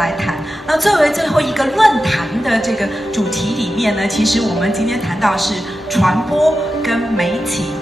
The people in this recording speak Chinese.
来谈。那作为最后一个论坛的这个主题里面呢其实我们今天谈到是传播跟媒体